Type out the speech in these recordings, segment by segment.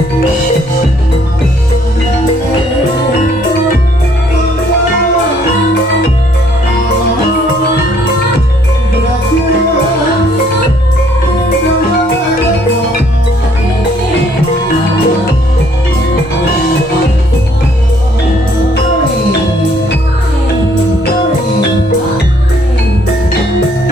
Thank.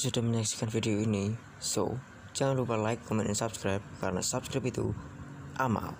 sudah menyaksikan video ini. So, jangan lupa like, comment, dan subscribe karena subscribe itu amal.